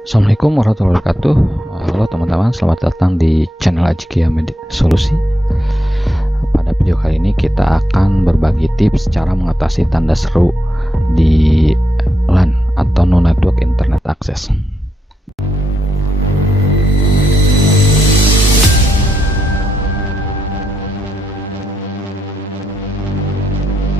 Assalamualaikum warahmatullahi wabarakatuh. Halo teman-teman. Selamat datang di channel Ajikia Media Solusi. Pada video kali ini kita akan berbagi tips cara mengatasi tanda seru di LAN atau No Network Internet Access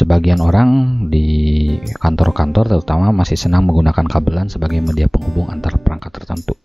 Sebagian orang di kantor-kantor terutama masih senang menggunakan kabelan sebagai media penghubung antar perangkat tertentu.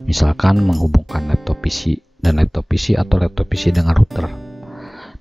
Misalkan menghubungkan laptop PC dan laptop PC atau laptop PC dengan router.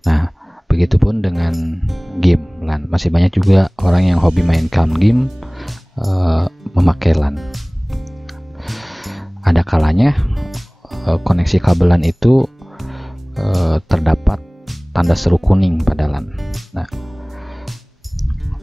Nah, begitupun dengan game LAN. Masih banyak juga orang yang hobi mainkan game uh, memakai LAN. Ada kalanya uh, koneksi kabelan itu uh, terdapat tanda seru kuning pada LAN. Nah,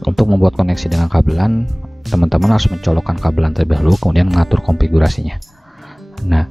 untuk membuat koneksi dengan kabelan, teman-teman harus mencolokkan kabelan terlebih dahulu, kemudian mengatur konfigurasinya. Nah,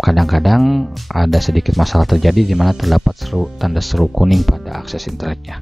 kadang-kadang ada sedikit masalah terjadi di mana terdapat seru, tanda seru kuning pada akses internetnya.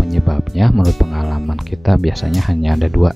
Penyebabnya, menurut pengalaman kita biasanya hanya ada dua,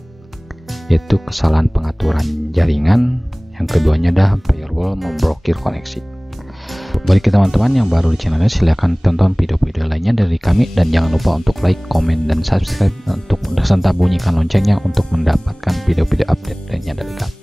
yaitu kesalahan pengaturan jaringan, yang keduanya adalah firewall memblokir koneksi. Bagi teman-teman yang baru di channel ini silahkan tonton video-video lainnya dari kami dan jangan lupa untuk like, komen, dan subscribe untuk serta bunyikan loncengnya untuk mendapatkan video-video update lainnya dari kami.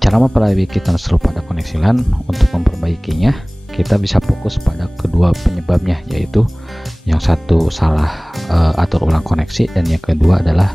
Cara memperbaiki seru pada koneksi LAN untuk memperbaikinya kita bisa fokus pada kedua penyebabnya yaitu yang satu salah uh, atur ulang koneksi dan yang kedua adalah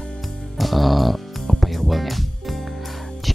firewallnya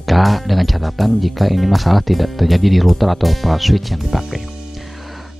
jika dengan catatan jika ini masalah tidak terjadi di router atau power switch yang dipakai.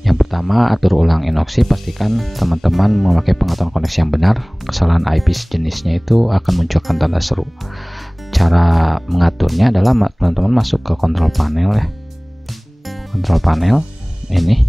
Yang pertama atur ulang inoksi pastikan teman-teman memakai pengaturan koneksi yang benar. Kesalahan IP sejenisnya itu akan munculkan tanda seru. Cara mengaturnya adalah teman-teman masuk ke kontrol panel ya. Kontrol panel ini.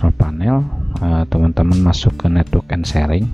Kontrol panel eh, teman-teman masuk ke network and sharing.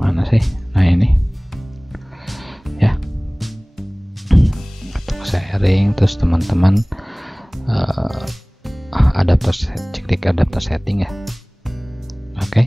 Mana sih? Nah ini sharing terus teman-teman uh, adapter cek klik adapter setting ya. Oke. Okay.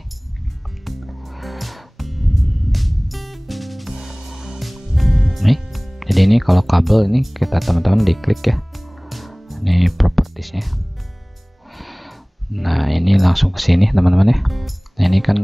nih jadi ini kalau kabel ini kita teman-teman diklik ya. Ini propertiesnya. Nah ini langsung ke sini teman-teman ya. Nah ini kan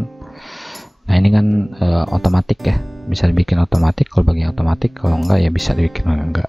nah ini kan uh, otomatis ya. Bisa dibikin otomatis kalau bagi otomatis kalau enggak ya bisa dibikin enggak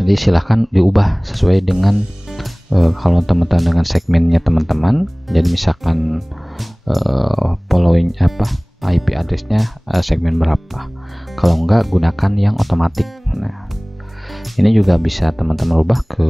jadi silahkan diubah sesuai dengan uh, kalau teman-teman dengan segmennya teman-teman. Jadi misalkan uh, following apa IP addressnya uh, segmen berapa. Kalau enggak gunakan yang otomatis nah ini juga bisa teman-teman ubah ke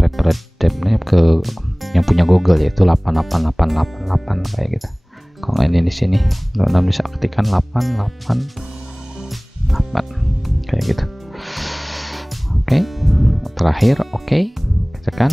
preferred tabnya ke yang punya Google yaitu 88888 kayak gitu. Kalau ini di sini teman-teman bisa ketikkan 88 8 kayak gitu. Oke. Okay. terakhir oke. Okay. tekan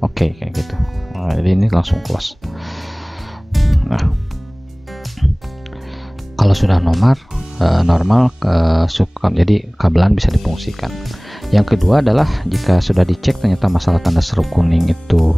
oke okay, kayak gitu. Nah, jadi ini langsung close. Nah. Kalau sudah nomor uh, normal uh, suka jadi kabelan bisa difungsikan. Yang kedua adalah jika sudah dicek ternyata masalah tanda seru kuning itu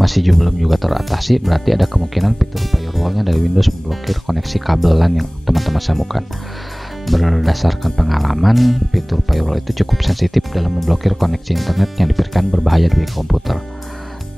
masih belum juga teratasi berarti ada kemungkinan fitur firewallnya dari Windows memblokir koneksi kabel LAN yang teman-teman temukan Berdasarkan pengalaman, fitur firewall itu cukup sensitif dalam memblokir koneksi internet yang diberikan berbahaya di komputer.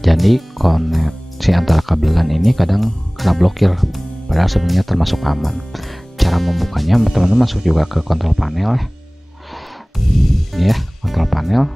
Jadi koneksi antara kabelan ini kadang kena blokir, padahal sebenarnya termasuk aman. Cara membukanya, teman-teman masuk juga ke kontrol panel ya. Ini ya, kontrol panel.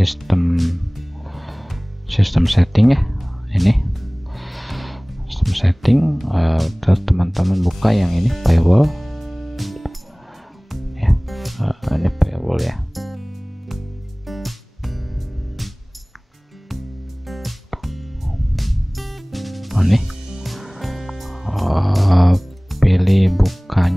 Sistem sistem setting ya ini. Sistem setting uh, teman-teman buka yang ini firewall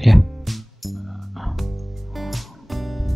ya.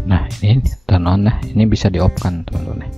Nah ini turn on nah ini bisa di off kan teman-teman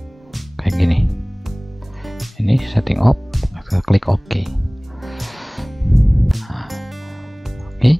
kayak gini. Ini setting off klik OK. Nah, oke. Okay.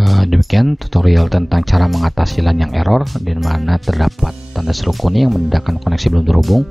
uh, demikian tutorial tentang cara mengatasi LAN yang error di mana terdapat tanda seru kuning yang menandakan koneksi belum terhubung.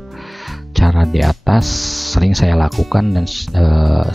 Cara di atas sering saya lakukan dan uh,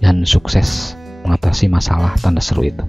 dan sukses mengatasi masalah tanda seru itu.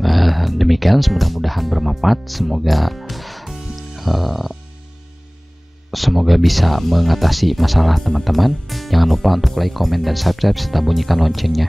Uh, demikian mudah-mudahan bermanfaat. Semoga uh, semoga bisa mengatasi masalah teman-teman. Jangan lupa untuk like, komen, dan subscribe serta bunyikan loncengnya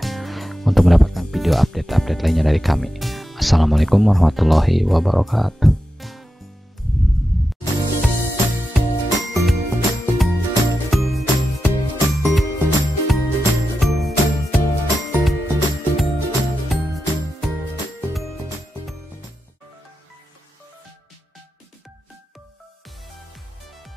untuk mendapatkan video update-update lainnya dari kami. Assalamualaikum warahmatullahi wabarakatuh